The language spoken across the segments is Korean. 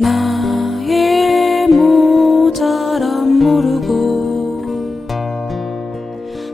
나의 모자람 모르고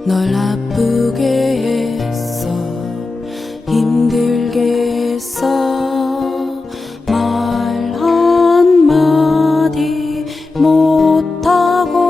널 아프게 했어 힘들게 했어 말 한마디 못하고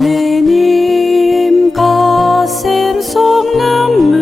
내님 가슴 속 눈물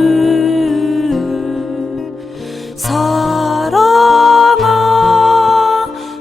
사랑아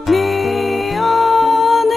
미안해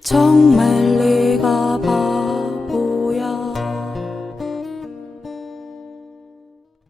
정말